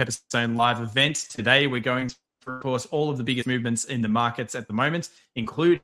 Pepperstone live event. Today, we're going through, of course, all of the biggest movements in the markets at the moment, including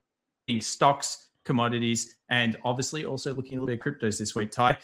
stocks, commodities, and obviously also looking a little bit at cryptos this week, Ty.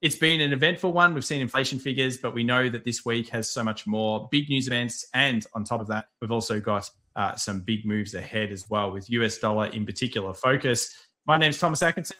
It's been an eventful one. We've seen inflation figures, but we know that this week has so much more big news events. And on top of that, we've also got uh, some big moves ahead as well, with US dollar in particular focus. My name's Thomas Atkinson.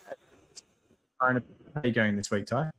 How are you going this week, Ty?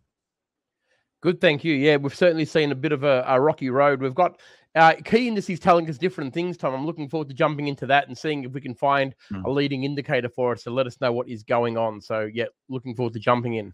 Good, thank you. Yeah, we've certainly seen a bit of a, a rocky road. We've got uh, key indices telling us different things, Tom. I'm looking forward to jumping into that and seeing if we can find mm. a leading indicator for us to let us know what is going on. So, yeah, looking forward to jumping in.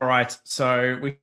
All right, so we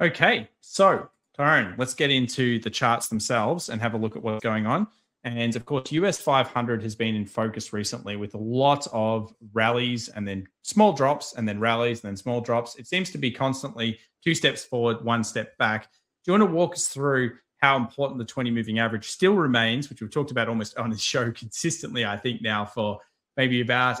Okay, so Tyrone, let's get into the charts themselves and have a look at what's going on. And of course, US 500 has been in focus recently with a lot of rallies and then small drops and then rallies and then small drops. It seems to be constantly two steps forward, one step back. Do you want to walk us through how important the 20 moving average still remains, which we've talked about almost on the show consistently, I think, now for maybe about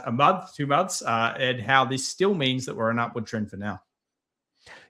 a month, two months, uh, and how this still means that we're an upward trend for now?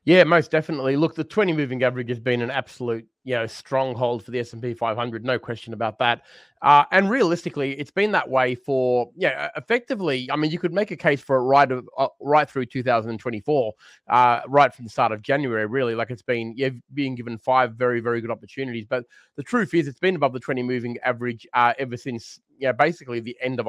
Yeah, most definitely. Look, the 20 moving average has been an absolute, you know, stronghold for the S&P 500, no question about that. Uh, and realistically, it's been that way for, yeah, effectively. I mean, you could make a case for it right of, uh, right through 2024, uh, right from the start of January. Really, like it's been, yeah, being given five very, very good opportunities. But the truth is, it's been above the 20 moving average uh, ever since, yeah, basically the end of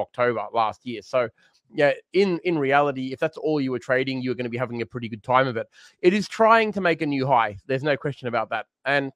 October last year. So yeah, in in reality, if that's all you were trading, you're going to be having a pretty good time of it. It is trying to make a new high. There's no question about that. And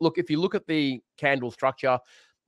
look, if you look at the candle structure,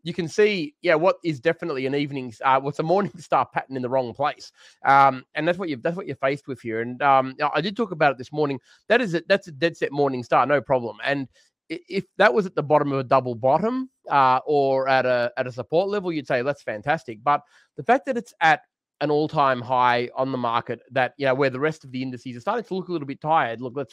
you can see, yeah, what is definitely an evening, uh, what's a morning star pattern in the wrong place, um, and that's what you that's what you're faced with here. And um, I did talk about it this morning. That is it. That's a dead set morning star, no problem. And if that was at the bottom of a double bottom uh, or at a at a support level, you'd say that's fantastic. But the fact that it's at an all-time high on the market that you know where the rest of the indices are starting to look a little bit tired. Look let's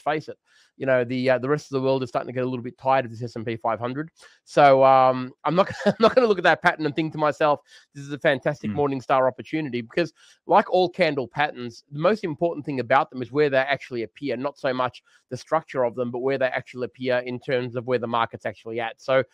face it you know the uh, the rest of the world is starting to get a little bit tired of this S&P 500 so um, I'm not I'm not going to look at that pattern and think to myself this is a fantastic mm. morning star opportunity because like all candle patterns the most important thing about them is where they actually appear not so much the structure of them but where they actually appear in terms of where the market's actually at. So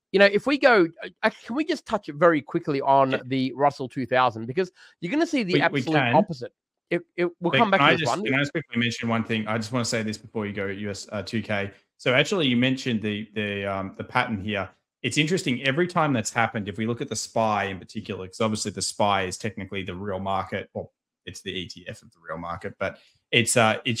you know, if we go, uh, can we just touch very quickly on yeah. the Russell 2000 because you're going to see the we, absolute we opposite. It, it, we'll but come back to I this just, one. Can I just quickly mention one thing? I just want to say this before you go US uh, 2K. So actually, you mentioned the the um, the pattern here. It's interesting. Every time that's happened, if we look at the SPY in particular, because obviously the SPY is technically the real market, or it's the ETF of the real market, but it's uh it's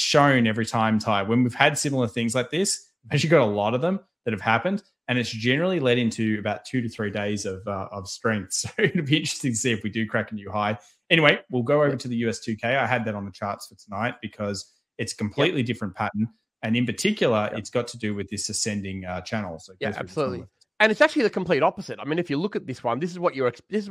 shown every time, Ty, when we've had similar things like this. Actually got a lot of them that have happened and it's generally led into about two to three days of uh, of strength. So it'll be interesting to see if we do crack a new high. Anyway, we'll go over to the US 2K. I had that on the charts for tonight because it's completely yep. different pattern, and in particular, yep. it's got to do with this ascending uh, channel. So yeah, absolutely. And it's actually the complete opposite. I mean, if you look at this one, this is what you're this is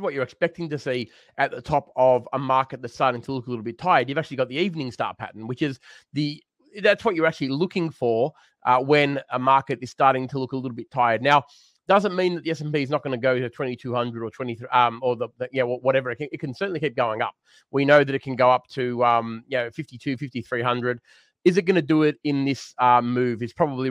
what you're expecting to see at the top of a market that's starting to look a little bit tired. You've actually got the evening star pattern, which is the that's what you're actually looking for uh, when a market is starting to look a little bit tired. Now, doesn't mean that the S&P is not going to go to 2200 or 23 um or the, the yeah whatever it can, it can, certainly keep going up we know that it can go up to um you know 52 5300 is it going to do it in this um, move is probably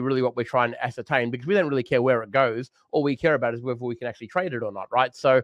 really what we're trying to ascertain because we don't really care where it goes all we care about is whether we can actually trade it or not right so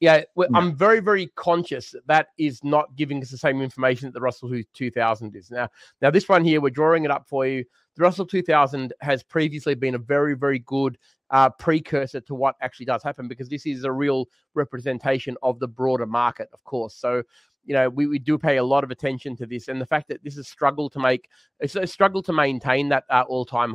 yeah, I'm very, very conscious that that is not giving us the same information that the Russell 2000 is. Now, now this one here, we're drawing it up for you. The Russell 2000 has previously been a very, very good uh, precursor to what actually does happen because this is a real representation of the broader market, of course. So, you know, we, we do pay a lot of attention to this, and the fact that this has struggled to make it's a struggle to maintain that uh, all time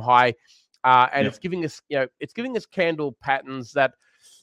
high, uh, and it's giving us, you know, it's giving us candle patterns that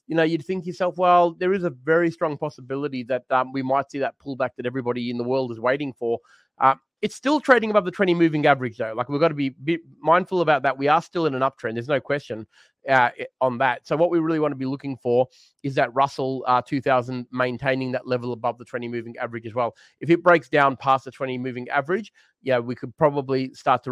you know, you'd think to yourself, well, there is a very strong possibility that um, we might see that pullback that everybody in the world is waiting for. Uh, it's still trading above the 20 moving average, though. Like we've got to be, be mindful about that. We are still in an uptrend. There's no question. Uh, on that. So what we really want to be looking for is that Russell uh, 2000 maintaining that level above the 20 moving average as well. If it breaks down past the 20 moving average, yeah, we could probably start to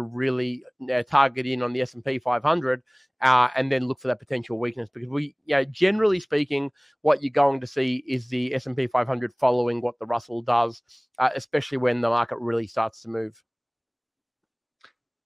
really uh, target in on the S&P 500 uh, and then look for that potential weakness because we, yeah, generally speaking, what you're going to see is the S&P 500 following what the Russell does, uh, especially when the market really starts to move.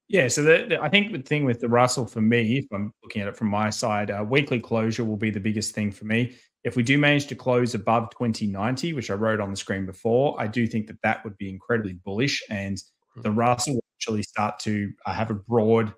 Yeah, so the, the, I think the thing with the Russell for me, if I'm looking at it from my side, uh, weekly closure will be the biggest thing for me. If we do manage to close above 2090, which I wrote on the screen before, I do think that that would be incredibly bullish, and the hmm. Russell will actually start to uh, have a broad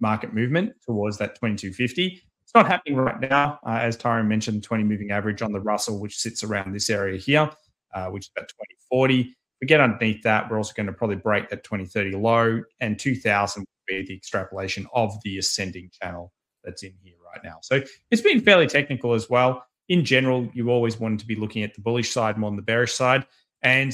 market movement towards that 2250. It's not happening right now, uh, as Tyrone mentioned, 20 moving average on the Russell, which sits around this area here, uh, which is about 2040 we get underneath that, we're also going to probably break that 2030 low, and 2000 will be the extrapolation of the ascending channel that's in here right now. So it's been fairly technical as well. In general, you always want to be looking at the bullish side more than the bearish side. And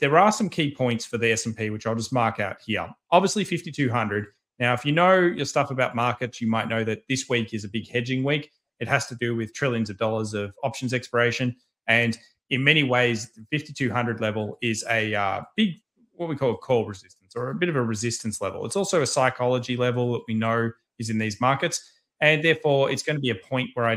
there are some key points for the S&P, which I'll just mark out here. Obviously, 5,200. Now, if you know your stuff about markets, you might know that this week is a big hedging week. It has to do with trillions of dollars of options expiration. And in many ways, the 5200 level is a uh, big, what we call a call resistance or a bit of a resistance level. It's also a psychology level that we know is in these markets. And therefore, it's going to be a point where I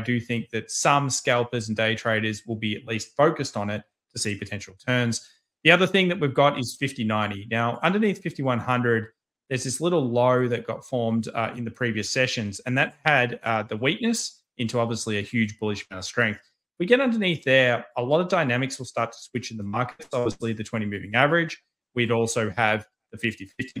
do think that some scalpers and day traders will be at least focused on it to see potential turns. The other thing that we've got is 5090. Now, underneath 5100, there's this little low that got formed uh, in the previous sessions, and that had uh, the weakness into obviously a huge bullish amount of strength we get underneath there, a lot of dynamics will start to switch in the markets. Obviously, the 20 moving average. We'd also have the 50 50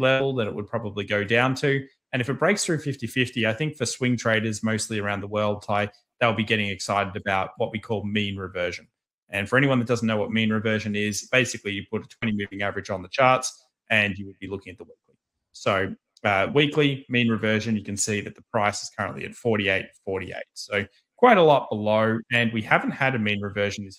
level that it would probably go down to. And if it breaks through 50 50, I think for swing traders mostly around the world, Ty, they'll be getting excited about what we call mean reversion. And for anyone that doesn't know what mean reversion is, basically you put a 20 moving average on the charts and you would be looking at the weekly. So, uh, weekly mean reversion, you can see that the price is currently at 48, 48. So, quite a lot below. And we haven't had a mean reversion this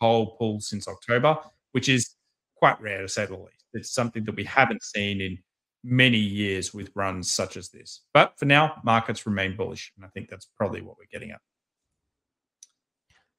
whole pull since October, which is quite rare to say the least. It's something that we haven't seen in many years with runs such as this. But for now, markets remain bullish. And I think that's probably what we're getting at.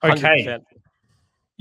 Okay. 100%.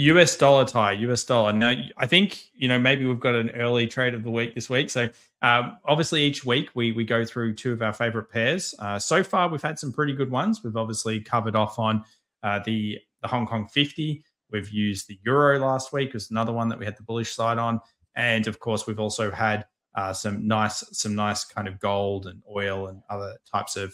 US dollar Ty, US dollar. Now, I think you know maybe we've got an early trade of the week this week. So um, obviously, each week we we go through two of our favorite pairs. Uh, so far, we've had some pretty good ones. We've obviously covered off on uh, the the Hong Kong 50. We've used the euro last week was another one that we had the bullish side on, and of course, we've also had uh, some nice some nice kind of gold and oil and other types of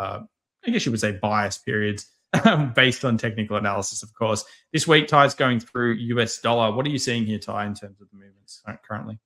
uh, I guess you would say bias periods based on technical analysis, of course. This week, Ty's going through US dollar. What are you seeing here, Ty, in terms of the movements currently?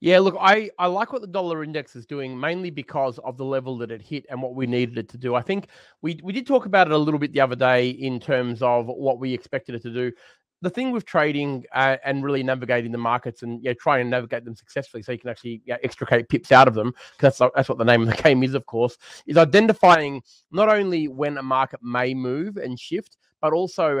Yeah, look, I, I like what the dollar index is doing, mainly because of the level that it hit and what we needed it to do. I think we, we did talk about it a little bit the other day in terms of what we expected it to do the thing with trading uh, and really navigating the markets and yeah, trying to navigate them successfully so you can actually extricate pips out of them because that's, that's what the name of the game is of course is identifying not only when a market may move and shift but also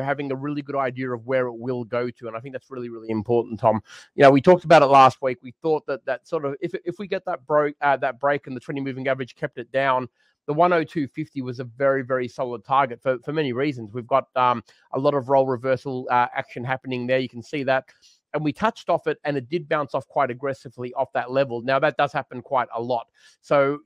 having a really good idea of where it will go to and i think that's really really important tom. You know we talked about it last week. We thought that that sort of if, if we get that broke uh, that break and the 20 moving average kept it down the 102.50 was a very, very solid target for, for many reasons. We've got um, a lot of role reversal uh, action happening there. You can see that and we touched off it and it did bounce off quite aggressively off that level. Now that does happen quite a lot. So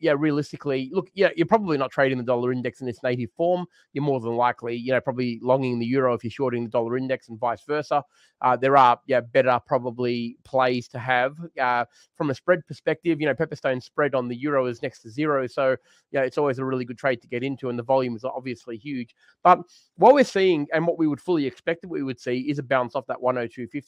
yeah, realistically, look, yeah, you're probably not trading the dollar index in its native form. You're more than likely, you know, probably longing the euro if you're shorting the dollar index and vice versa. Uh, there are yeah better probably plays to have uh, from a spread perspective. You know, Pepperstone spread on the euro is next to zero, so yeah, it's always a really good trade to get into, and the volume is obviously huge. But what we're seeing and what we would fully expect that we would see is a bounce off that 102.50.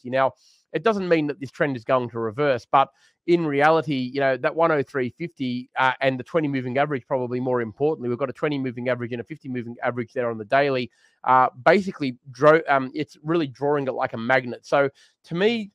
Now, it doesn't mean that this trend is going to reverse, but in reality, you know, that 103.50 uh, and the 20 moving average, probably more importantly, we've got a 20 moving average and a 50 moving average there on the daily. Uh, basically, draw, um, it's really drawing it like a magnet. So to me,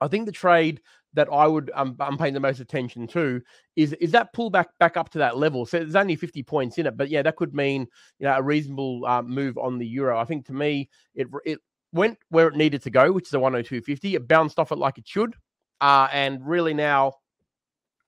I think the trade that I would um, I'm paying the most attention to is is that pullback back up to that level. So there's only 50 points in it, but yeah, that could mean you know a reasonable uh, move on the euro. I think to me it it went where it needed to go, which is a 102.50. It bounced off it like it should. Uh, and really now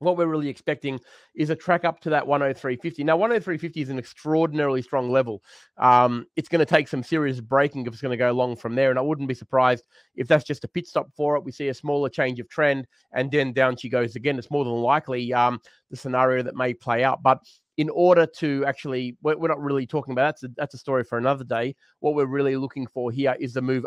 what we're really expecting is a track up to that 103.50. Now, 103.50 is an extraordinarily strong level. Um, it's going to take some serious breaking if it's going to go long from there. And I wouldn't be surprised if that's just a pit stop for it. We see a smaller change of trend and then down she goes again. It's more than likely um, the scenario that may play out. But in order to actually, we're, we're not really talking about that's a, that's a story for another day. What we're really looking for here is the move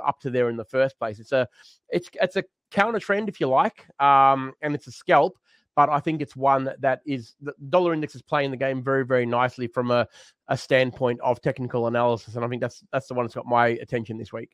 up to there in the first place. It's a, it's, it's a counter trend, if you like, um, and it's a scalp but I think it's one that is the dollar index is playing the game very, very nicely from a, a standpoint of technical analysis. And I think that's that's the one that's got my attention this week.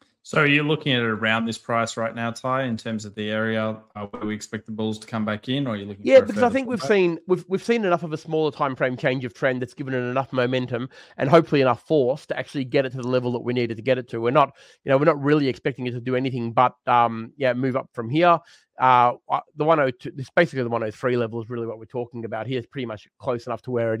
So you're looking at it around this price right now, Ty, in terms of the area uh, where we expect the bulls to come back in, or are you looking? Yeah, because I think we've back? seen we've we've seen enough of a smaller time frame change of trend that's given it enough momentum and hopefully enough force to actually get it to the level that we needed to get it to. We're not, you know, we're not really expecting it to do anything but um, yeah, move up from here. Uh, the 102, this basically the 103 level is really what we're talking about here. It's pretty much close enough to where it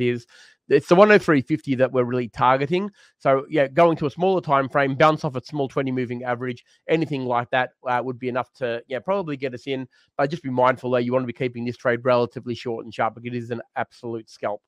is. It's the 103.50 that we're really targeting. So yeah, going to a smaller time frame, bounce off a small 20 moving average, anything like that uh, would be enough to yeah probably get us in. But just be mindful though, you want to be keeping this trade relatively short and sharp because it is an absolute scalp.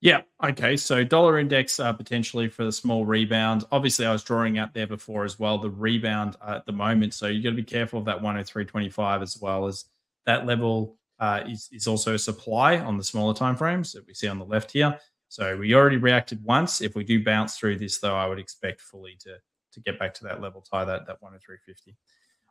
Yeah. Okay. So dollar index uh, potentially for the small rebound. Obviously, I was drawing out there before as well the rebound uh, at the moment. So you got to be careful of that 103.25 as well as that level uh, is, is also supply on the smaller time frames that we see on the left here. So we already reacted once. If we do bounce through this, though, I would expect fully to to get back to that level, Ty that that 103.50.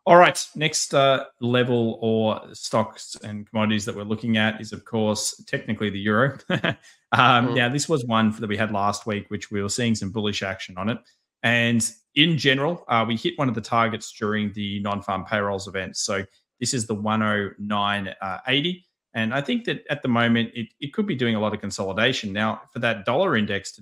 All right, next uh, level or stocks and commodities that we're looking at is, of course, technically the euro. um, mm. Now, this was one that we had last week, which we were seeing some bullish action on it. And in general, uh, we hit one of the targets during the non-farm payrolls event. So this is the 109.80. Uh, and I think that at the moment, it, it could be doing a lot of consolidation. Now, for that dollar index to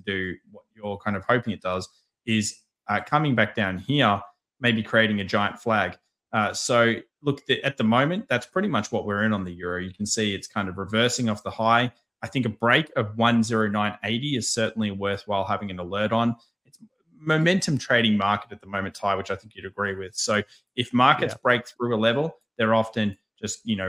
do what you're kind of hoping it does, is uh, coming back down here, maybe creating a giant flag. Uh, so look, at the moment, that's pretty much what we're in on the euro. You can see it's kind of reversing off the high. I think a break of 109.80 is certainly worthwhile having an alert on. It's momentum trading market at the moment, Ty, which I think you'd agree with. So if markets yeah. break through a level, they're often just you know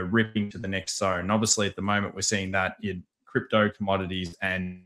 ripping to the next zone. Obviously, at the moment, we're seeing that in crypto commodities and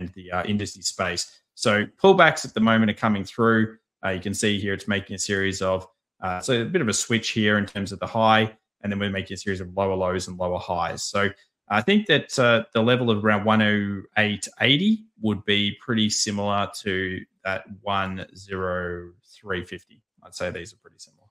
and the uh, industry space. So pullbacks at the moment are coming through. Uh, you can see here it's making a series of uh, so a bit of a switch here in terms of the high, and then we're making a series of lower lows and lower highs. So I think that uh, the level of around 108.80 would be pretty similar to that 103.50. I'd say these are pretty similar.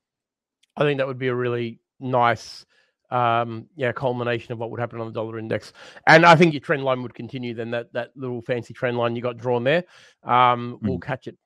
I think that would be a really nice um yeah culmination of what would happen on the dollar index and i think your trend line would continue then that that little fancy trend line you got drawn there um mm. we'll catch it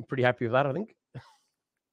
I'm pretty happy with that i think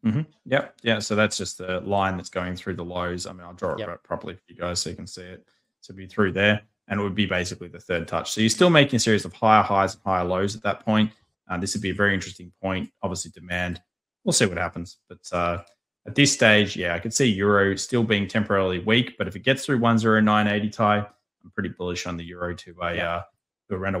Mm-hmm. Yep. Yeah. So that's just the line that's going through the lows. I mean, I'll draw it yep. properly for you guys so you can see it. To be through there, and it would be basically the third touch. So you're still making a series of higher highs and higher lows at that point. Uh, this would be a very interesting point. Obviously, demand. We'll see what happens. But uh, at this stage, yeah, I could see euro still being temporarily weak. But if it gets through 109.80 Ty, I'm pretty bullish on the euro to a uh, to around a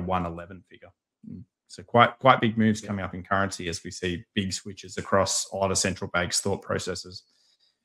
111 figure. Mm. So quite quite big moves coming up in currency as we see big switches across a lot of central banks' thought processes.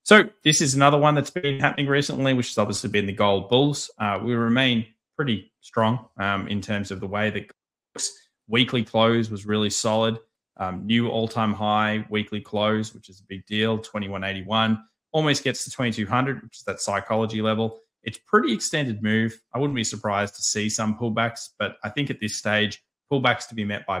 So this is another one that's been happening recently, which has obviously been the gold bulls. Uh, we remain pretty strong um, in terms of the way that weekly close was really solid. Um, new all-time high weekly close, which is a big deal, 2181, almost gets to 2200, which is that psychology level. It's pretty extended move. I wouldn't be surprised to see some pullbacks, but I think at this stage pullbacks to be met by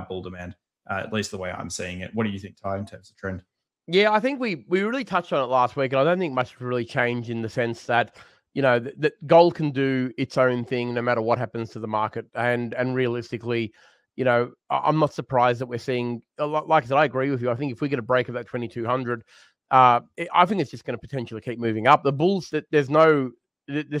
bull demand, uh, at least the way I'm seeing it. What do you think, Ty, in terms of trend? Yeah, I think we we really touched on it last week, and I don't think much really changed in the sense that you know that, gold can do its own thing no matter what happens to the market, and and realistically, you know, I'm not surprised that we're seeing. Like I said, I agree with you. I think if we get a break of that 2200, uh, I think it's just going to potentially keep moving up. The bulls, that there's no there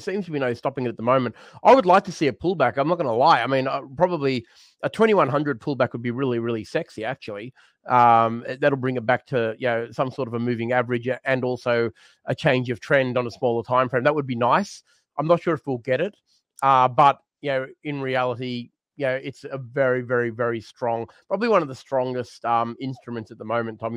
seems to be no stopping it at the moment. I would like to see a pullback. I'm not going to lie. I mean, uh, probably a 2100 pullback would be really, really sexy. Actually, um, that'll bring it back to you know some sort of a moving average and also a change of trend on a smaller time frame. That would be nice. I'm not sure if we'll get it, uh, but you know, in reality, you know, it's a very, very, very strong, probably one of the strongest um, instruments at the moment. Tom,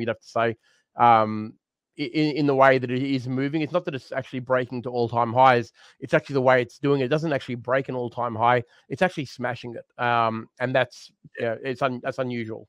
you'd have to say. Um, in, in the way that it is moving. It's not that it's actually breaking to all time highs. It's actually the way it's doing it. it doesn't actually break an all time high. It's actually smashing it. Um, and that's yeah, it's un, that's unusual.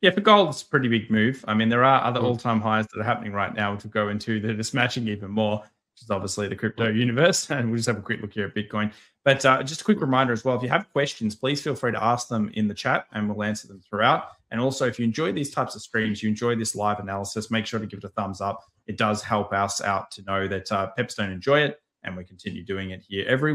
Yeah, for gold, it's a pretty big move. I mean, there are other mm. all time highs that are happening right now to go into that are smashing even more, which is obviously the crypto universe. And we'll just have a quick look here at Bitcoin. But uh, just a quick reminder as well if you have questions, please feel free to ask them in the chat and we'll answer them throughout. And also, if you enjoy these types of streams, you enjoy this live analysis, make sure to give it a thumbs up. It does help us out to know that uh, Pepstone enjoy it and we continue doing it here every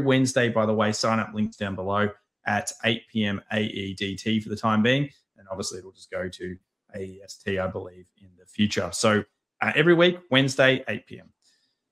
Wednesday. By the way, sign up links down below at 8 p.m. AEDT for the time being. And obviously, it'll just go to AEST, I believe, in the future. So uh, every week, Wednesday, 8 p.m.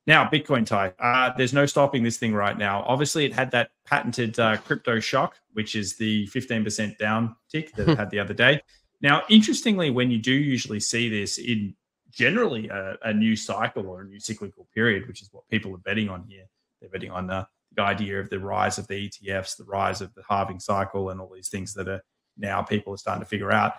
Now, Bitcoin Ty, uh, there's no stopping this thing right now. Obviously, it had that patented uh, crypto shock, which is the 15% down tick that it had the other day. Now, interestingly, when you do usually see this in generally a, a, new cycle or a new cyclical period, which is what people are betting on here, they're betting on the, the idea of the rise of the ETFs, the rise of the halving cycle, and all these things that are now people are starting to figure out.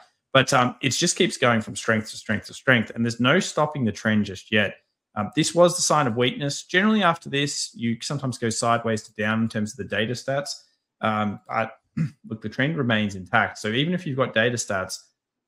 But um, it just keeps going from strength to strength to strength, and there's no stopping the trend just yet. Um, this was the sign of weakness. Generally, after this, you sometimes go sideways to down in terms of the data stats. Um, but look, the trend remains intact. So even if you've got data stats,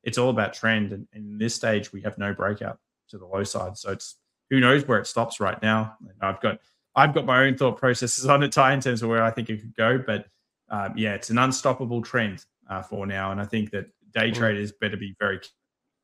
it's all about trend. And, and in this stage, we have no breakout to the low side. So it's who knows where it stops right now. I've got I've got my own thought processes on it, Ty, in terms of where I think it could go. But um, yeah, it's an unstoppable trend uh, for now, and I think that day traders better be very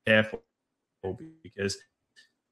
careful because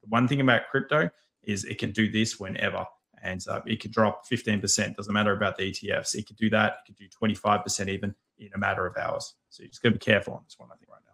the one thing about crypto is it can do this whenever. And uh, it could drop 15%. Doesn't matter about the ETFs. It could do that. It could do 25% even in a matter of hours. So you just got to be careful on this one, I think, right now.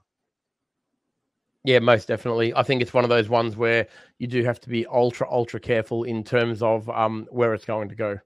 Yeah, most definitely. I think it's one of those ones where you do have to be ultra, ultra careful in terms of um, where it's going to go.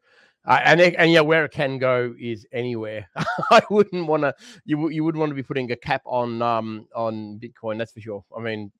Uh, and and yeah, where it can go is anywhere. I wouldn't want to. You you wouldn't want to be putting a cap on um on Bitcoin. That's for sure. I mean,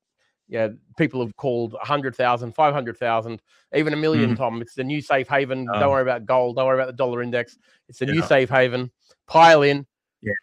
yeah, people have called 100,000, 500,000, even a 1000000 mm-hmm. Tom. It's the new safe haven. Don't worry about gold. Don't worry about the dollar index. It's the yeah. new safe haven. Pile in. Yeah.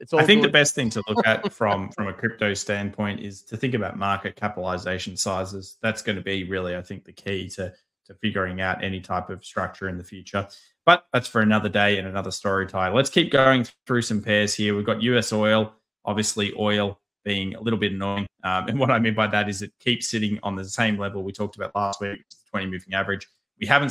It's I think good. the best thing to look at from from a crypto standpoint is to think about market capitalization sizes. That's going to be really, I think, the key to to figuring out any type of structure in the future. But that's for another day and another story Ty. Let's keep going through some pairs here. We've got US oil, obviously oil being a little bit annoying. Um, and what I mean by that is it keeps sitting on the same level we talked about last week, 20 moving average. We haven't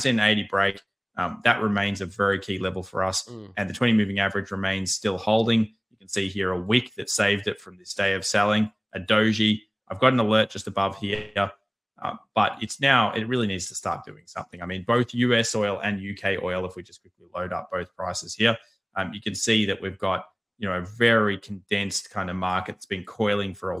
seen an 80 break. Um, that remains a very key level for us. Mm. And the 20 moving average remains still holding. You can see here a wick that saved it from this day of selling, a doji. I've got an alert just above here, uh, but it's now, it really needs to start doing something. I mean, both US oil and UK oil, if we just quickly load up both prices here, um, you can see that we've got you know a very condensed kind of market that's been coiling for a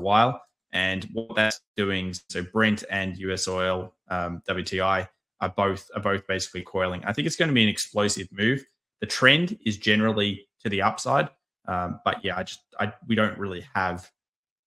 while. And what that's doing, so Brent and US oil, um, WTI are both are both basically coiling. I think it's going to be an explosive move. The trend is generally to the upside, um, but yeah, I just I, we don't really have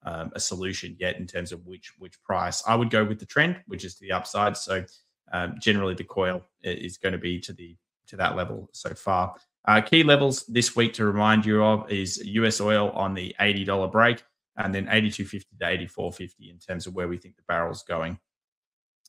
um, a solution yet in terms of which which price. I would go with the trend, which is to the upside. So um, generally, the coil is going to be to the to that level so far. Uh, key levels this week to remind you of is US oil on the $80 break and then 82.50 to 84.50 in terms of where we think the barrel's going.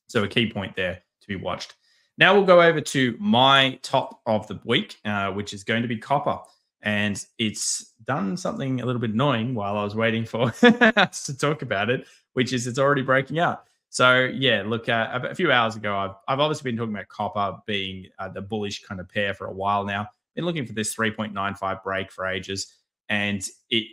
So a key point there to be watched. Now we'll go over to my top of the week, uh, which is going to be copper. And it's done something a little bit annoying while I was waiting for us to talk about it, which is it's already breaking out. So yeah, look, uh, a few hours ago, I've, I've obviously been talking about copper being uh, the bullish kind of pair for a while now been looking for this 3.95 break for ages, and it,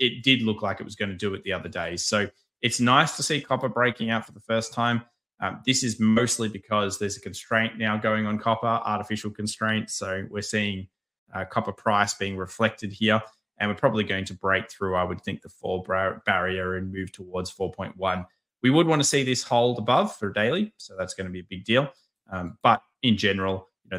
it did look like it was going to do it the other day. So it's nice to see copper breaking out for the first time. Um, this is mostly because there's a constraint now going on copper, artificial constraint. So we're seeing uh, copper price being reflected here, and we're probably going to break through, I would think, the fall bar- barrier and move towards 4.1. We would want to see this hold above for daily, so that's going to be a big deal. Um, but in general, you know,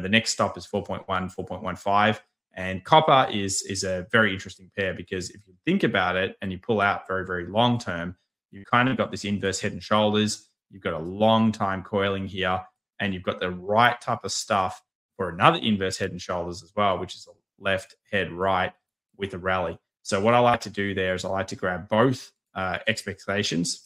the next stop is 4.1, 4.15. And copper is is a very interesting pair because if you think about it and you pull out very, very long term, you've kind of got this inverse head and shoulders. You've got a long time coiling here, and you've got the right type of stuff for another inverse head and shoulders as well, which is a left head right with a rally. So what I like to do there is I like to grab both uh, expectations.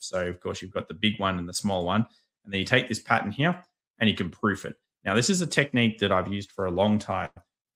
So of course you've got the big one and the small one, and and then you take this pattern here and you can proof it. Now, this is a technique that I've used for a long time,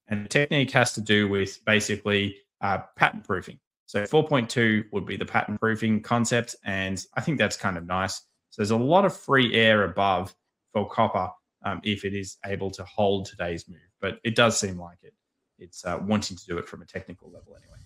and the technique has to do with basically uh, pattern proofing. So 4.2 would be the pattern proofing concept, and I think that's kind of nice. So there's a lot of free air above for copper um, if it is able to hold today's move, but it does seem like it. It's uh, wanting to do it from a technical level anyway.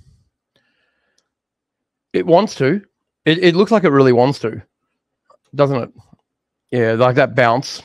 It wants to. It, it looks like it really wants to, doesn't it? Yeah, like that bounce.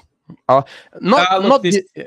Uh, not uh, not this, di-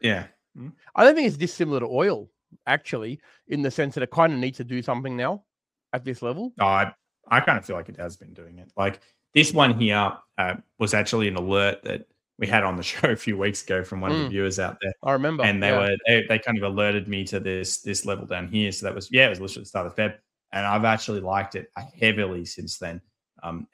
yeah. Hmm? I don't think it's dissimilar to oil, actually, in the sense that it kind of needs to do something now at this level. Oh, I I kind of feel like it has been doing it. Like this one here uh, was actually an alert that we had on the show a few weeks ago from one mm. of the hmm. viewers out there. I remember, and they yeah. were they, they kind of alerted me to this this level down here. So that was yeah, it was literally the start of Feb, and I've actually liked it heavily since then. Um,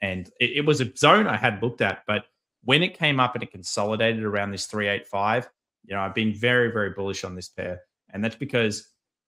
and it, it was a zone I had looked at, but when it came up and it consolidated around this 385, you know, I've been very, very bullish on this pair. And that's because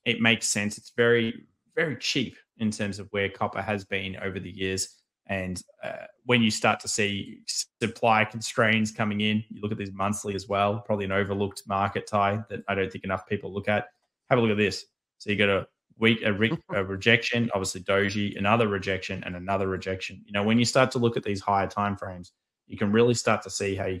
it makes sense. It's very, very cheap in terms of where copper has been over the years. And uh, when you start to see supply constraints coming in, you look at this monthly as well, probably an overlooked market Ty that I don't think enough people look at. Have a look at this. So you got a week, a, re- a rejection, obviously doji, another rejection, and another rejection. You know, when you start to look at these higher time frames, you can really start to see how you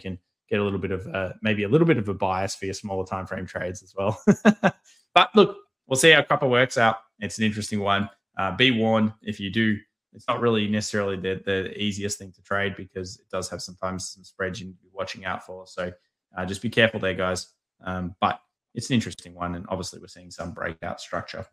can get a little bit of uh, maybe a little bit of a bias for your smaller time frame trades as well. but look, we'll see how copper works out. It's an interesting one. Uh, be warned if you do. It's not really necessarily the, the easiest thing to trade because it does have sometimes some spreads you need to be watching out for. So uh, just be careful there, guys. Um, but it's an interesting one, and obviously we're seeing some breakout structure.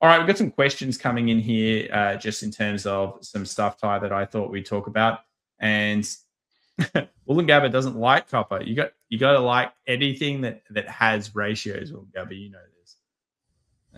All right, we've got some questions coming in here, uh, just in terms of some stuff, Ty, that I thought we'd talk about. And Woolloongabba doesn't like copper. You got you got to like anything that that has ratios. Woolloongabba, you know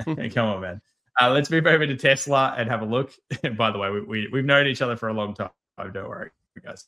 this. Come on, man. Uh, let's move over to Tesla and have a look. by the way, we, we we've known each other for a long time. Don't worry, guys.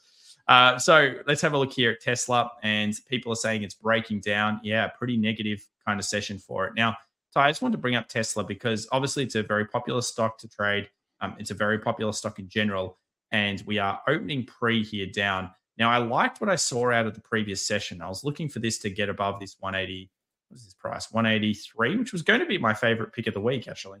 Uh, so let's have a look here at Tesla, and people are saying it's breaking down. Yeah, pretty negative kind of session for it. Now, so I just want to bring up Tesla because obviously it's a very popular stock to trade. Um, it's a very popular stock in general and we are opening pre here down. Now, I liked what I saw out of the previous session. I was looking for this to get above this 180. Was this price? 183, which was going to be my favorite pick of the week, actually.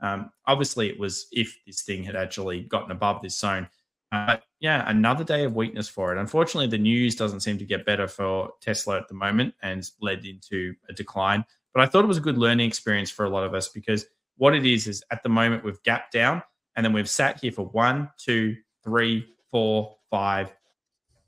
Um, obviously, it was if this thing had actually gotten above this zone. Uh, yeah, another day of weakness for it. Unfortunately, the news doesn't seem to get better for Tesla at the moment and led into a decline. But I thought it was a good learning experience for a lot of us because what it is is at the moment we've gapped down and then we've sat here for one, two, three, four, five,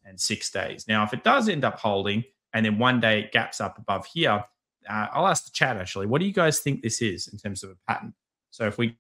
and six days. Now, if it does end up holding and then one day it gaps up above here, uh, I'll ask the chat actually, what do you guys think this is in terms of a pattern? So if we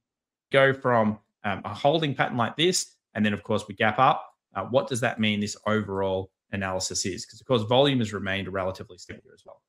go from um, a holding pattern like this, and then of course we gap up, uh, what does that mean this overall analysis is? Because of course volume has remained relatively stable as well.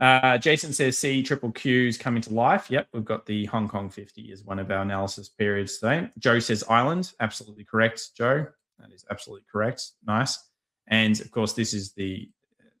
Uh, Jason says C triple Q's coming to life. Yep, we've got the Hong Kong 50 as one of our analysis periods today. Joe says island. Absolutely correct, Joe. That is absolutely correct. Nice. And of course, this is the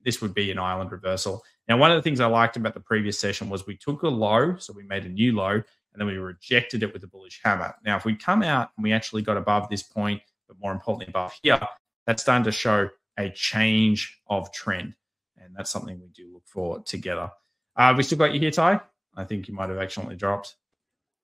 this would be an island reversal. Now, one of the things I liked about the previous session was we took a low, so we made a new low, and then we rejected it with a bullish hammer. Now, if we come out and we actually got above this point, but more importantly above here, that's starting to show a change of trend and that's something we do look for together. Uh, we still got you here, Ty. I think you might have accidentally dropped.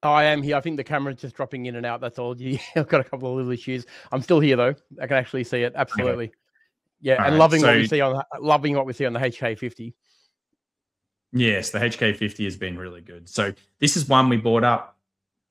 Oh, I am here. I think the camera's just dropping in and out. That's all. I've got a couple of little issues. I'm still here though. I can actually see it. Absolutely. Okay. Yeah, all and right. loving so, what we see on loving what we see on the HK50. Yes, the HK50 has been really good. So this is one we bought up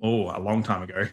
oh a long time ago.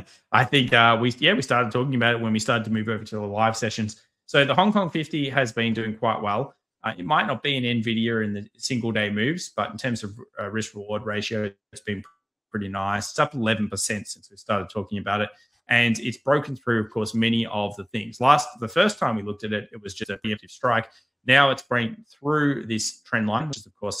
I think uh, we yeah we started talking about it when we started to move over to the live sessions. So the Hong Kong 50 has been doing quite well. Uh, it might not be an NVIDIA in the single day moves, but in terms of uh, risk reward ratio, it's been pretty nice. It's up 11% since we started talking about it. And it's broken through, of course, many of the things. Last, the first time we looked at it, it was just a preemptive strike. Now it's breaking through this trend line, which is, of course,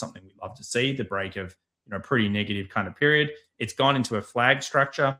something we love to see the break of, you know, a pretty negative kind of period. It's gone into a flag structure,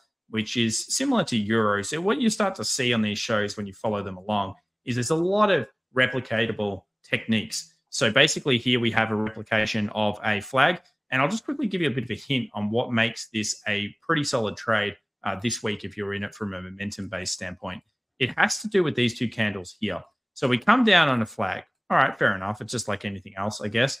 which is similar to Euro. So what you start to see on these shows when you follow them along is there's a lot of replicatable techniques. So basically, here we have a replication of a flag. And I'll just quickly give you a bit of a hint on what makes this a pretty solid trade uh, this week if you're in it from a momentum based standpoint. it has to do with these two candles here. So we come down on a flag. All right, fair enough. It's just like anything else, I guess.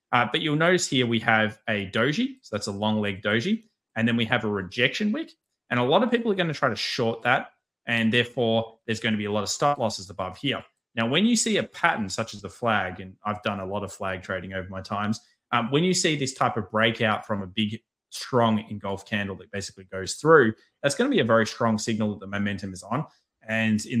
Uh, but you'll notice here we have a doji. So that's a long leg doji. And then we have a rejection wick. And a lot of people are going to try to short that. And therefore, there's going to be a lot of stop losses above here. Now, when you see a pattern such as the flag, and I've done a lot of flag trading over my times, um, when you see this type of breakout from a big, strong engulf candle that basically goes through, that's going to be a very strong signal that the momentum is on. And in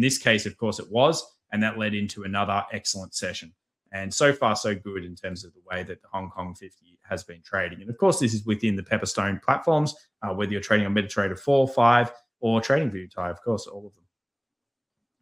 this case, of course, it was. And that led into another excellent session. And so far, so good in terms of the way that the Hong Kong 50 has been trading. And of course, this is within the Pepperstone platforms, uh, whether you're trading on MetaTrader 4, 5, or TradingView Ty, of course, all of them,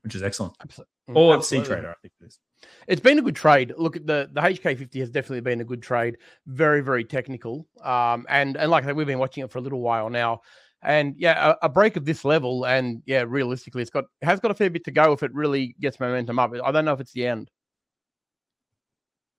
which is excellent. Absolutely. Or CTrader, I think it is. It's been a good trade. Look, the the HK50 has definitely been a good trade. Very, very technical. Um, and and like I said, we've been watching it for a little while now. And yeah, a, a, break of this level, and yeah, realistically, it's got has got a fair bit to go if it really gets momentum up. I don't know if it's the end.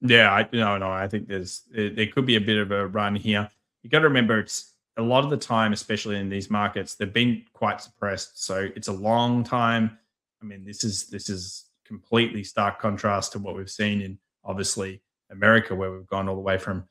Yeah, I no, no. I think there's there could be a bit of a run here. You got to remember, it's a lot of the time, especially in these markets, they've been quite suppressed. So it's a long time. I mean, this is this is completely stark contrast to what we've seen in obviously America, where we've gone all the way from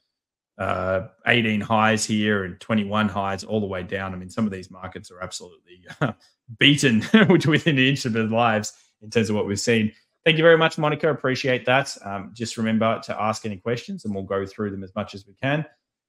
uh, 18 highs here and 21 highs all the way down. I mean, some of these markets are absolutely beaten, within an inch of their lives in terms of what we've seen. Thank you very much, Monica. Appreciate that. Um, just remember to ask any questions and we'll go through them as much as we can.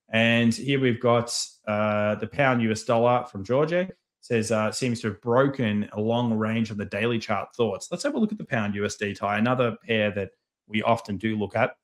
And here we've got uh, the pound US dollar from Georgia. Says uh, seems to have broken a long range on the daily chart. Thoughts? Let's have a look at the pound USD Ty, another pair that we often do look at.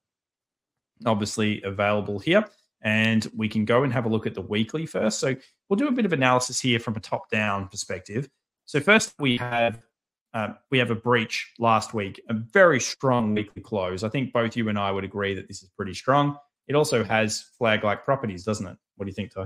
Obviously available here, and we can go and have a look at the weekly first. So we'll do a bit of analysis here from a top-down perspective. So first we have uh, we have a breach last week, a very strong weekly close. I think both you and I would agree that this is pretty strong. It also has flag like properties, doesn't it? What do you think, Ty?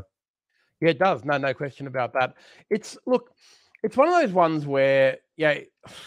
Yeah, it does. No, no question about that. It's look, it's one of those ones where yeah,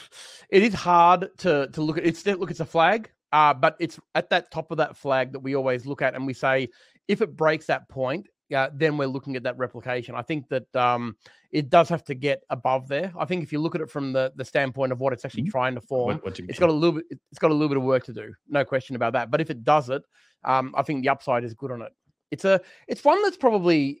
it is hard to to look at. It's look, it's a flag, uh, but it's at that top of that flag that we always look at, and we say if it breaks that point, yeah, then we're looking at that replication. I think that um, it does have to get above there. I think if you look at it from the, the standpoint of what it's actually mm-hmm. trying to form, what, it's got a little bit it's got a little bit of work to do, no question about that. But if it does it, um, I think the upside is good on it. It's a it's one that's probably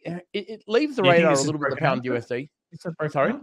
it, it leaves the radar a little bit. The pound USD. It's sorry.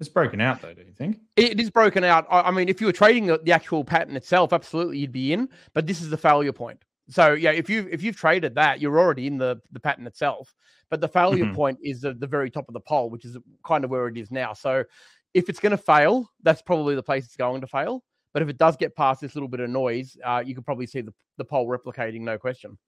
It's broken out though, do you think? It is broken out. I, I mean, if you were trading the, the actual pattern itself, absolutely you'd be in. But this is the failure point. So yeah, if you if you've traded that, you're already in the the pattern itself. But the failure mm-hmm. point is at the very top of the pole, which is kind of where it is now. So if it's going to fail, that's probably the place it's going to fail. But if it does get past this little bit of noise, uh, you could probably see the, the pole replicating, no question.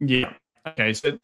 Yeah. Okay. So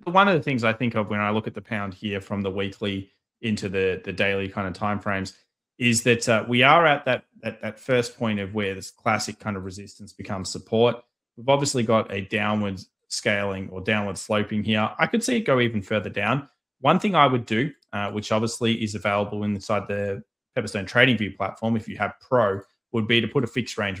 one of the things I think of when I look at the pound here from the weekly into the the daily kind of timeframes is that uh, we are at that, that that first point of where this classic kind of resistance becomes support. We've obviously got a downward scaling or downward sloping here. I could see it go even further down. One thing I would do, uh, which obviously is available inside the Pepperstone TradingView platform, if you have Pro, would be to put a fixed range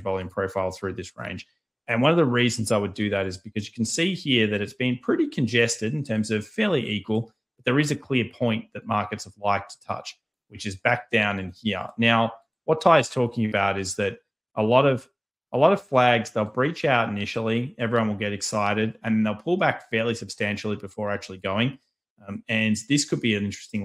volume profile through this range. And one of the reasons I would do that is because you can see here that it's been pretty congested in terms of fairly equal, but there is a clear point that markets have liked to touch which is back down in here. Now, what Ty is talking about is that a lot of a lot of flags they'll breach out initially, everyone will get excited, and they'll pull back fairly substantially before actually going. Um, and this could be an interesting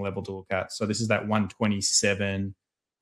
level to look at. So this is that 127.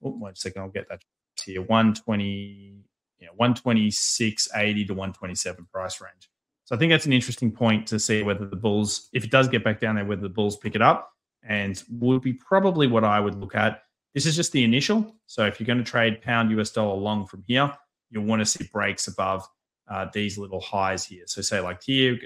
Oh, one second, I'll get that here. 120, yeah, 126.80 to 127 price range. So I think that's an interesting point to see whether the Bulls, if it does get back down there, whether the Bulls pick it up and would be probably what I would look at. This is just the initial. So if you're going to trade pound US dollar long from here, you'll want to see breaks above uh, these little highs here. So say like here,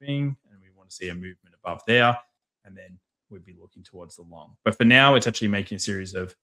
bing, and we want to see a movement above there, and then we'd be looking towards the long. But for now, it's actually making a series of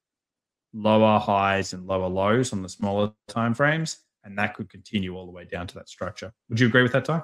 lower highs and lower lows on the smaller time frames, and that could continue all the way down to that structure. Would you agree with that, Ty?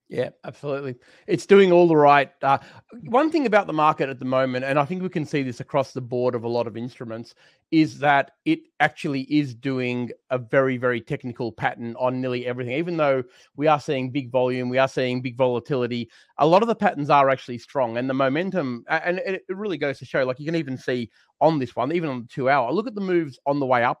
Yeah, absolutely. It's doing all the right. Uh, one thing about the market at the moment, and I think we can see this across the board of a lot of instruments, is that it actually is doing a very, very technical pattern on nearly everything. Even though we are seeing big volume, we are seeing big volatility, a lot of the patterns are actually strong. And the momentum, and it really goes to show, like you can even see on this one, even on the two hour, look at the moves on the way up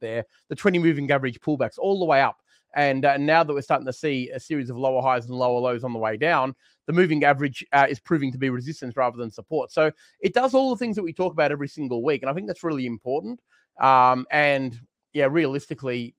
there, the 20 moving average pullbacks all the way up and uh, now that we're starting to see a series of lower highs and lower lows on the way down, the moving average uh, is proving to be resistance rather than support. So it does all the things that we talk about every single week. And I think that's really important. Um, and yeah, realistically,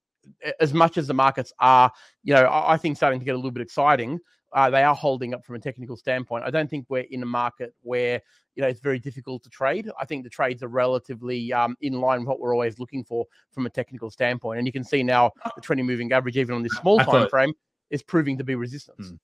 as much as the markets are, you know, I think starting to get a little bit exciting, uh, they are holding up from a technical standpoint. I don't think we're in a market where you know it's very difficult to trade. I think the trades are relatively um, in line with what we're always looking for from a technical standpoint. And you can see now the 20 moving average, even on this small time thought, frame, is proving to be resistance. Hmm.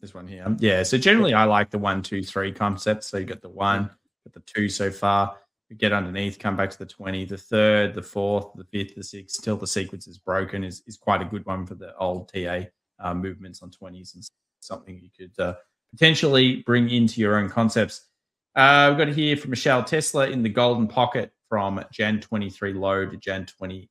This one here, yeah. So generally, I like the one, two, three concept. So you got the one, got the two so far. You get underneath, come back to the 20, the third, the fourth, the fifth, the sixth, till the sequence is broken is, is quite a good one for the old TA uh, movements on 20s and something you could uh, potentially bring into your own concepts. Uh, we've got here from Michelle Tesla in the golden pocket from Jan 23 low to Jan 20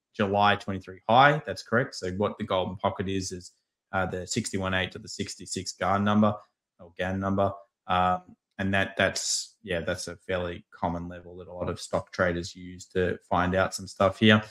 July 23 high. That's correct. So what the golden pocket is is uh, the 61.8 to the 66 GAN number or Gann number, um, and that that's yeah that's a fairly common level that a lot of stock traders use to find out some stuff here.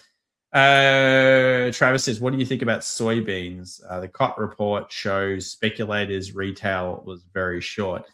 Uh, Travis says, "What do you think about soybeans?" Uh, the COT report shows speculators retail was very short.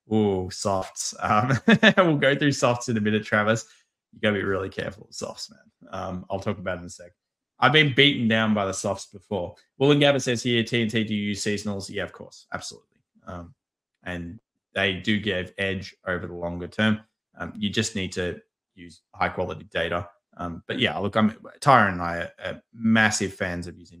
Ooh, softs. Um, we'll go through softs in a minute, Travis. You got to be really careful with softs, man. Um, I'll talk about it in a sec. I've been beaten down by the softs before. Woolloongabba says here, TNT, do you use seasonals? Yeah, of course, absolutely. Um, and they do give edge over the longer term. Um, you just need to use high quality data um, but yeah, look, I'm Tyron and I are, massive fans of using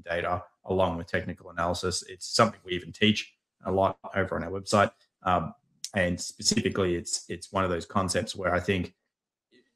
data along with technical analysis. It's something we even teach a lot over on our website, um, and specifically, it's it's one of those concepts where I think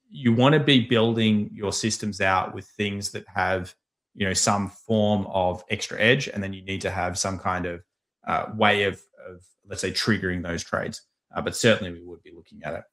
you want to be building your systems out with things that have you know some form of extra edge, and then you need to have some kind of uh, way of, of let's say triggering those trades. Uh, but certainly, we would be looking at it.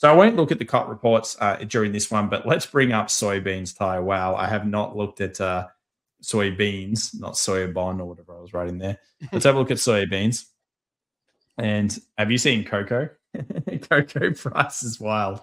So I won't look at the COT reports uh, during this one, but let's bring up soybeans, Ty. Wow, I have not looked at uh, soybeans, not soya bond or whatever I was writing there. Let's have a look at soybeans. And have you seen cocoa? cocoa price is wild.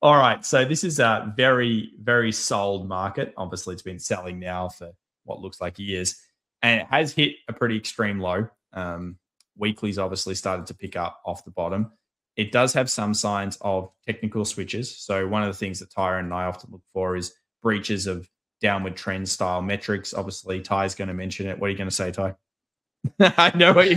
All right, so this is a very, very sold market. Obviously, it's been selling now for what looks like years, and it has hit a pretty extreme low. Um, weeklies obviously started to pick up off the bottom. It does have some signs of technical switches. So one of the things that Tyron and I often look for is breaches of downward trend style metrics. Obviously, Ty's going to mention it. What are you going to say, Ty? I know what you're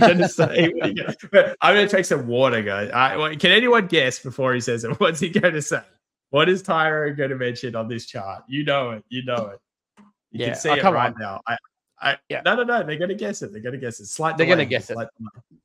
going to say. Gonna, I'm going to take some water, guys. I, can anyone guess before he says it? What's he going to say? What is Tyron going to mention on this chart? You know it. You know it. You yeah, can see oh, it right on. now. I, I, yeah. No, no, no. They're going to guess it. They're going to guess it. Slight. They're going to guess it.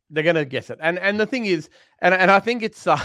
They're going to guess it. And and the thing is, and and I think it's. Uh,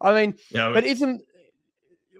I mean, yeah, but isn't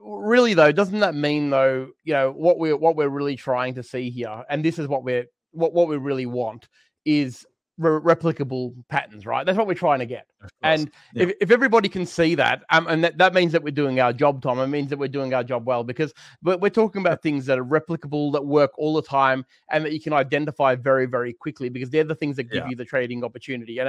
really though? Doesn't that mean though? You know what we're what we're really trying to see here, and this is what we're what what we really want is re- replicable patterns, right? That's what we're trying to get. And yeah. if, if everybody can see that, um, and that, that means that we're doing our job, Tom, it means that we're doing our job well because we're, we're talking about things that are replicable, that work all the time, and that you can identify very, very quickly because they're the things that give yeah. you the trading opportunity. And,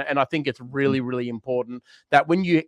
and I think it's really, mm-hmm. really important that when you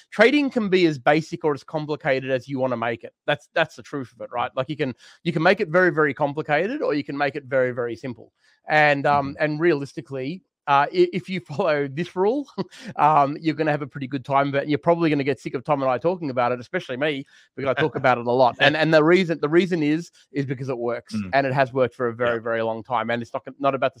trading can be as basic or as complicated as you want to make it. That's that's the truth of it, right? Like you can you can make it very, very complicated or you can make it very, very simple. And um mm-hmm. and realistically, uh, if you follow this rule, um, you're going to have a pretty good time, but you're probably going to get sick of Tom and I talking about it, especially me, because I talk about it a lot. And and the reason the reason is is because it works, mm. and it has worked for a very yeah. very long time, and it's not not about to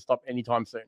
stop anytime soon.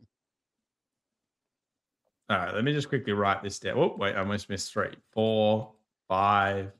All right, let me just quickly write this down. Oh, wait, I almost missed three, four, five,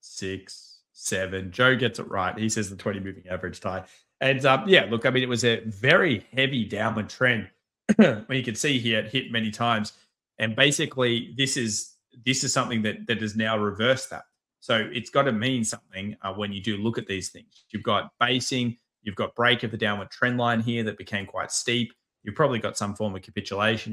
six, seven. Joe gets it right. He says the 20 moving average Ty, And um, yeah, look, I mean, it was a very heavy downward trend when you can see here, it hit many times. And basically, this is this is something that that has now reversed that. So it's got to mean something uh, when you do look at these things. You've got basing, you've got break of the downward trend line here that became quite steep. You've probably got some form of capitulation.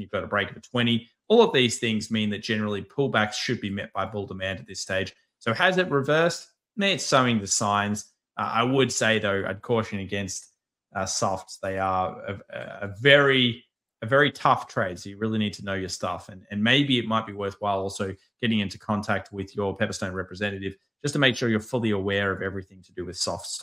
You've got a break of a 20. All of these things mean that generally pullbacks should be met by bull demand at this stage. So has it reversed? It's showing the signs. Uh, I would say though, I'd caution against uh, softs. They are a, a, very a very tough trade. So you really need to know your stuff, and and maybe it might be worthwhile also getting into contact with your Pepperstone representative just to make sure you're fully aware of everything to do with softs.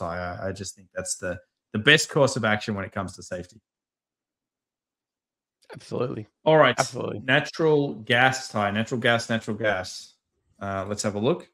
I, I just think that's the the best course of action when it comes to safety. Absolutely. All right. Absolutely. Natural gas Ty. Natural gas. Natural gas. Uh, let's have a look.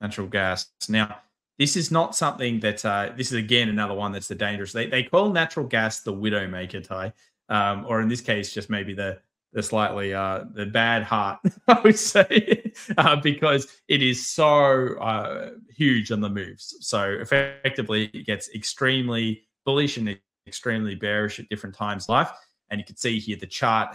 Natural gas. Now, this is not something that uh, this is again another one that's the dangerous. They they call natural gas the widowmaker Ty, um, or in this case, just maybe the the slightly uh, the bad heart, I would say, uh, because it is so uh, huge on the moves. So effectively, it gets extremely bullish and extremely bearish at different times life. And you can see here the chart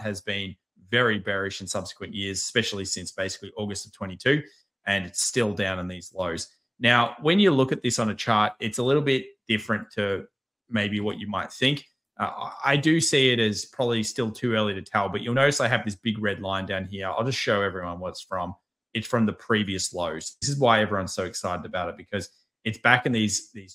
has been very bearish in subsequent years, especially since basically August of 22, and it's still down in these lows. Now, when you look at this on a chart, it's a little bit different to maybe what you might think. Uh, I do see it as probably still too early to tell, but you'll notice I have this big red line down here. I'll just show everyone what it's from. It's from the previous lows. This is why everyone's so excited about it because it's back in these these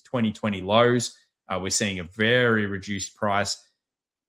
2020 lows. Uh, we're seeing a very reduced price.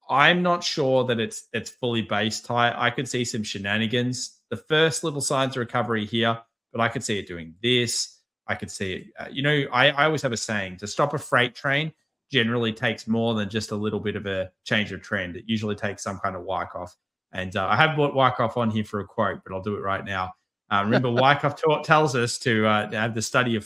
I'm not sure that it's it's fully based high. I could see some shenanigans. The first little signs of recovery here, but I could see it doing this. I could see it. Uh, you know, I, I always have a saying: to stop a freight train generally takes more than just a little bit of a change of trend. It usually takes some kind of Wyckoff. And uh, I have brought Wyckoff on here for a quote, but I'll do it right now. Uh, remember, Wyckoff t- tells us to, uh, to have the study of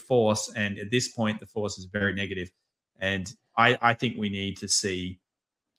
force, and at this point, the force is very negative. And I, I think we need to see,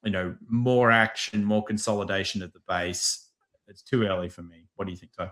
you know, more action, more consolidation at the base. It's too early for me. What do you think, Ty?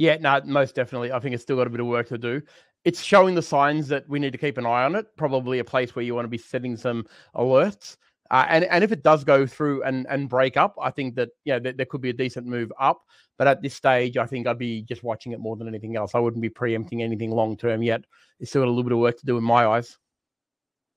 Yeah, no, most definitely. I think it's still got a bit of work to do. It's showing the signs that we need to keep an eye on it. Probably a place where you want to be setting some alerts. Uh, and and if it does go through and and break up, I think that yeah, there, there, could be a decent move up. But at this stage, I think I'd be just watching it more than anything else. I wouldn't be preempting anything long term yet. It's still got a little bit of work to do in my eyes.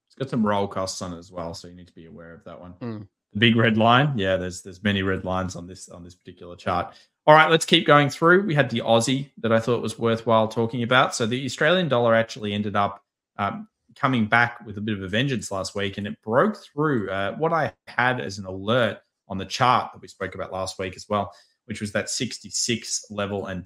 It's got some roll costs on it as well, so you need to be aware of that one. Mm. The big red line, yeah. There's there's many red lines on this on this particular chart. All right, let's keep going through. We had the Aussie that I thought was worthwhile talking about. So the Australian dollar actually ended up um, coming back with a bit of a vengeance last week, and it broke through uh, what I had as an alert on the chart that we spoke about last week as well, which was that 66 level and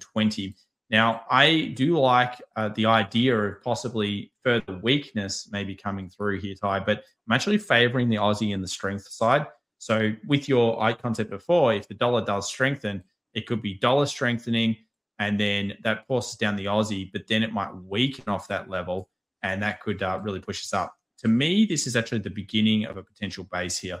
20. Now, I do like uh, the idea of possibly further weakness maybe coming through here, Ty, but I'm actually favoring the Aussie and the strength side. So, with your eye concept before, if the dollar does strengthen, it could be dollar strengthening, and then that forces down the Aussie, but then it might weaken off that level, and that could uh, really push us up. To me, this is actually the beginning of a potential base here,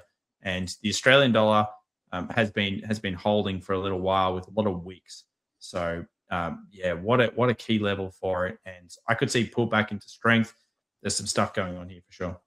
and the Australian dollar um, has been has been holding for a little while with a lot of weeks. So um, yeah, what a what a key level for it, and I could see pull back into strength. There's some stuff going on here for sure.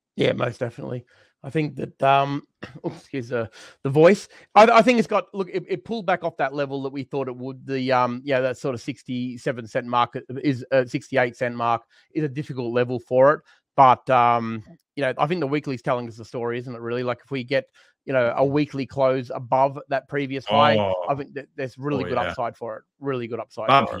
Yeah, most definitely. I think that um, oops, excuse the the voice. I, I, think it's got look. It, it, pulled back off that level that we thought it would. The um, yeah, that sort of sixty-seven cent mark is uh, sixty-eight cent mark is a difficult level for it. But um, you know, I think the weekly's telling us the story, isn't it? Really, like if we get you know a weekly close above that previous high, oh, I think that there's really oh, good yeah. upside for it. Really good upside. Above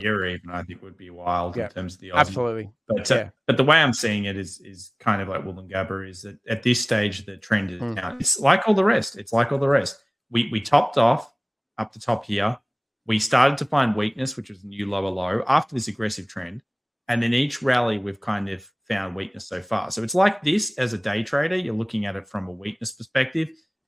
here, even I think would be wild yeah. in terms of the Aussie. absolutely. But uh, but the way I'm seeing it is is kind of like Woolloongabba is that at this stage the trend is mm. down. It's like all the rest. It's like all the rest. We we topped off up the top here. We started to find weakness, which was a new lower low after this aggressive trend. And then each rally, we've kind of found weakness so far. So it's like this as a day trader, you're looking at it from a weakness perspective.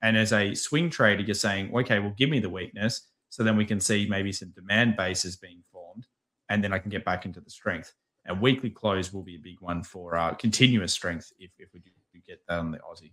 And as a swing trader, you're saying, okay, well, give me the weakness. So then we can see maybe some demand bases being formed. And then I can get back into the strength. And weekly close will be a big one for uh, continuous strength if, if we do get that on the Aussie.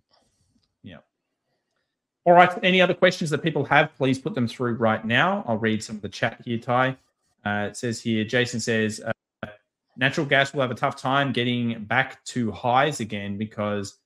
Yeah. All right. Any other questions that people have, please put them through right now. I'll read some of the chat here, Ty. Uh, it says here, Jason says, uh, natural gas will have a tough time getting back to highs again because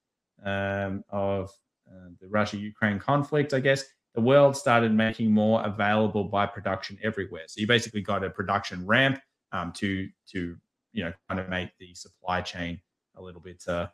um, of uh, the Russia Ukraine conflict, I guess, the world started making more available by production everywhere. So you basically got a production ramp um, to to you know kind of make the supply chain a little bit uh,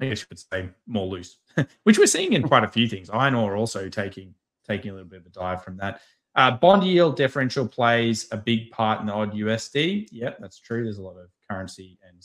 I guess you could say more loose, which we're seeing in quite a few things. Iron ore also taking taking a little bit of a dive from that. Uh, bond yield differential plays a big part in the AUD USD. Yep, that's true. There's a lot of currency and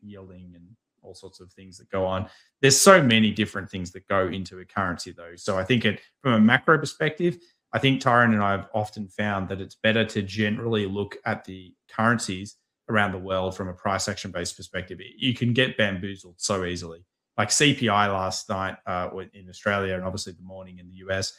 yielding and all sorts of things that go on. There's so many different things that go into a currency, though. So I think it, from a macro perspective, I think Tyron and I have often found that it's better to generally look at the currencies around the world from a price action based perspective. You can get bamboozled so easily. Like CPI last night uh, in Australia and obviously the morning in the US,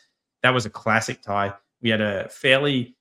that was a classic Ty. We had a fairly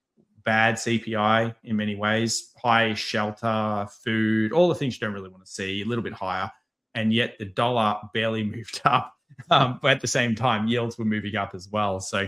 bad CPI in many ways, high shelter, food, all the things you don't really want to see, a little bit higher. And yet the dollar barely moved up. Um, but at the same time, yields were moving up as well. So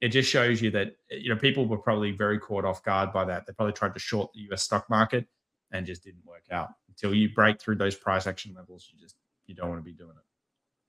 it just shows you that you know people were probably very caught off guard by that. They probably tried to short the US stock market and just didn't work out. Until you break through those price action levels, you just you don't want to be doing it.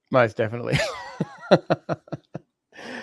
Most definitely.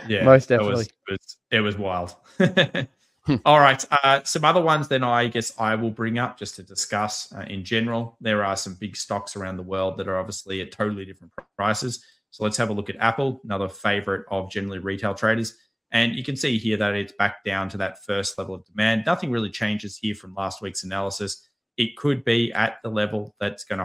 yeah, most definitely. It was, it was, it was wild. All right. Uh, some other ones then I guess I will bring up just to discuss uh, in general. There are some big stocks around the world that are obviously at totally different prices. So let's have a look at Apple, another favorite of generally retail traders. And you can see here that it's back down to that first level of demand. Nothing really changes here from last week's analysis. It could be at the level that's going to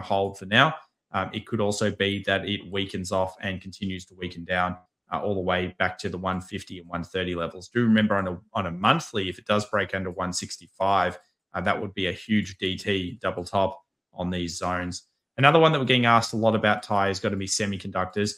hold for now. Um, it could also be that it weakens off and continues to weaken down uh, all the way back to the 150 and 130 levels. Do remember on a, on a monthly, if it does break under 165, uh, that would be a huge DT double top on these zones. Another one that we're getting asked a lot about, Ty, is going to be semiconductors.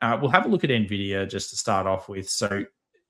Uh, we'll have a look at NVIDIA just to start off with. So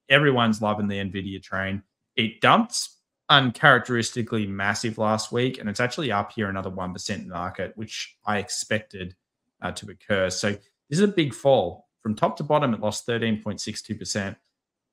everyone's loving the NVIDIA train. It dumped uncharacteristically massive last week, and it's actually up here another 1% market, which I expected uh, to occur. So this is a big fall. From top to bottom, it lost 13.62%.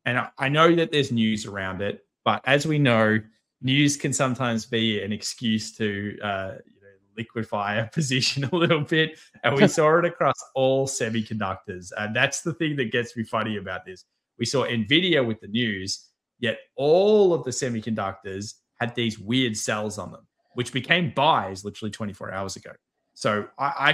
And I know that there's news around it, but as we know, news can sometimes be an excuse to uh, you know, liquefy a position a little bit. And we saw it across all semiconductors. And that's the thing that gets me funny about this. We saw NVIDIA with the news, yet all of the semiconductors had these weird cells on them, which became buys literally 24 hours ago. So I, I,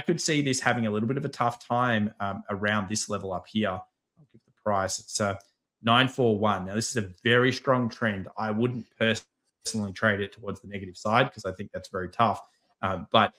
could see this having a little bit of a tough time um, around this level up here. I'll give the price. It's a uh, 941. Now, this is a very strong trend. I wouldn't personally trade it towards the negative side because I think that's very tough. Um, but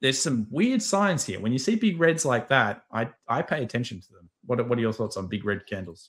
there's some weird signs here. When you see big reds like that, I, I pay attention to them. What, what are your thoughts on big red candles?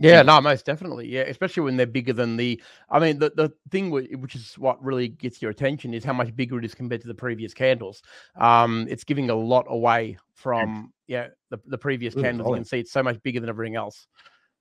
Yeah, no, most definitely. Yeah, especially when they're bigger than the. I mean, the, the thing which is what really gets your attention is how much bigger it is compared to the previous candles. Um, it's giving a lot away from yeah the, the previous Ooh, candles. You can see it's so much bigger than everything else.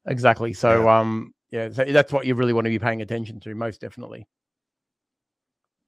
Exactly. So yeah. um, yeah, so that's what you really want to be paying attention to, most definitely.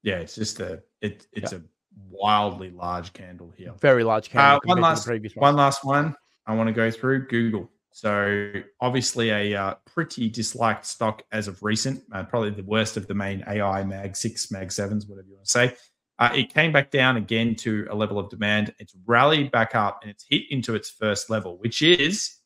Yeah, it's just a it it's yeah. a wildly large candle here. Very large candle. Uh, one last one last one. I want to go through Google. So obviously a uh, pretty disliked stock as of recent, uh, probably the worst of the main AI Mag six, Mag sevens, whatever you want to say. Uh, it came back down again to a level of demand. It's rallied back up and it's hit into its first level, which is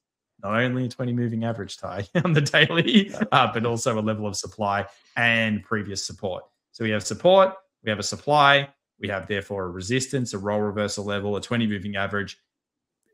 not only a 20 moving average Ty on the daily, uh, but also a level of supply and previous support. So we have support, we have a supply, we have therefore a resistance, a role reversal level, a 20 moving average,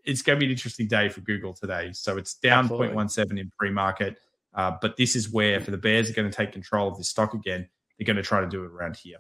it's going to be an interesting day for Google today. So it's down Absolutely. 0.17 in pre-market, uh, but this is where for the Bears are going to take control of this stock again. They're going to try to do it around here.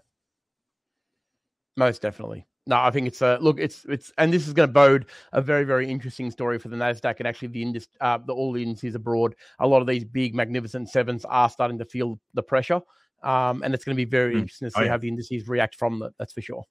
Most definitely. No, I think it's a look. It's it's and this is going to bode a very very interesting story for the Nasdaq and actually the industry, uh, the all the indices abroad. A lot of these big magnificent sevens are starting to feel the pressure, um, and it's going to be very mm. interesting to see oh, yeah. how the indices react from that. That's for sure.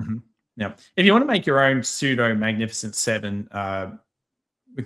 Mm-hmm. Yeah. If you want to make your own pseudo Magnificent Seven uh,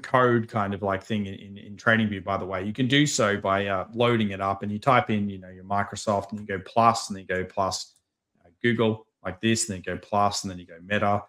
code kind of like thing in, in, in TradingView, by the way, you can do so by uh, loading it up and you type in, you know, your Microsoft and you go plus and then you go plus uh, Google like this, and then go plus and then you go Meta.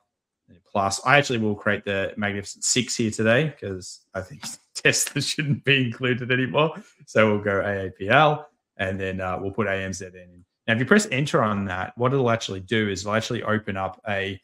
And plus, I actually will create the Magnificent Six here today because I think Tesla shouldn't be included anymore. So we'll go AAPL and then uh, we'll put AMZN in now, if you press enter on that, what it'll actually do is it'll actually open up a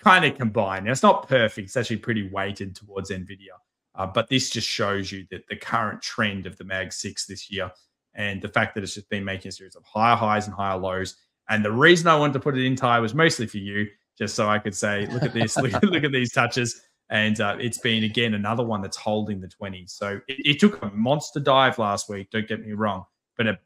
kind of combined. Now, it's not perfect. It's actually pretty weighted towards NVIDIA. Uh, but this just shows you that the current trend of the Mag 6 this year and the fact that it's just been making a series of higher highs and higher lows. And the reason I wanted to put it in Ty was mostly for you, just so I could say, look at this, look, look at these touches. and uh, it's been again another one that's holding the 20. So it, it, took a monster dive last week. Don't get me wrong, but it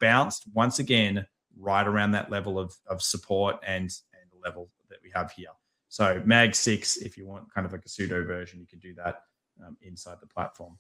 bounced once again right around that level of, of support and and the level that we have here. So Mag six, if you want kind of like a pseudo version, you can do that um, inside the platform.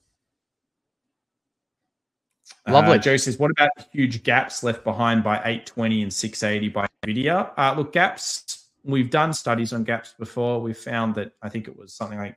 Lovely. Uh, Joe says, what about huge gaps left behind by 820 and 680 by NVIDIA? Uh, look, gaps, we've done studies on gaps before. We found that I think it was something like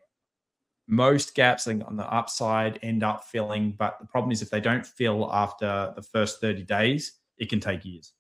most gaps on the upside end up filling. But the problem is if they don't fill after the first 30 days, it can take years.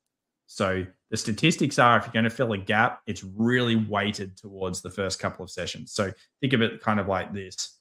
So the statistics are if you're going to fill a gap, it's really weighted towards the first couple of sessions. So think of it kind of like this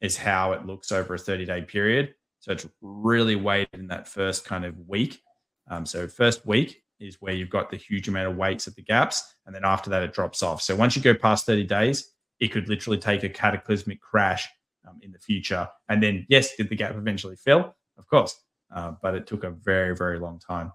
is how it looks over a 30 day period. So it's really weighted in that first kind of week. Um, so first week is where you've got the huge amount of weights at the gaps, and then after that it drops off. So once you go past 30 days, it could literally take a cataclysmic crash um, in the future. And then yes, did the gap eventually fill? Of course, uh, but it took a very very long time.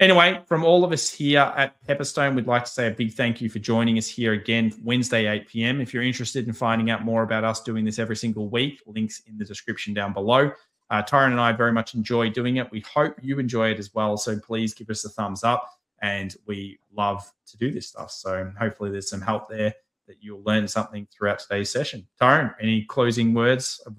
Anyway, from all of us here at Pepperstone, we'd like to say a big thank you for joining us here again, Wednesday, 8 p.m. If you're interested in finding out more about us doing this every single week, links in the description down below. Uh, Tyron and I very much enjoy doing it. We hope you enjoy it as well. So please give us a thumbs up. And we love to do this stuff. So hopefully there's some help there that you'll learn something throughout today's session. Tyron, any closing words of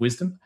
wisdom?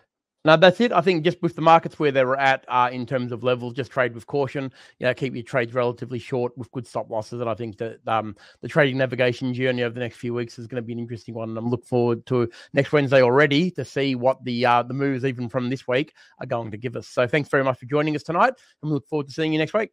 No, that's it. I think just with the markets where they were at uh, in terms of levels, just trade with caution. You know, keep your trades relatively short with good stop losses. And I think that um, the trading navigation journey over the next few weeks is going to be an interesting one. And I'm looking forward to next Wednesday already to see what the uh, the moves, even from this week, are going to give us. So thanks very much for joining us tonight, and we look forward to seeing you next week.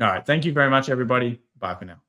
All right. Thank you very much, everybody. Bye for now.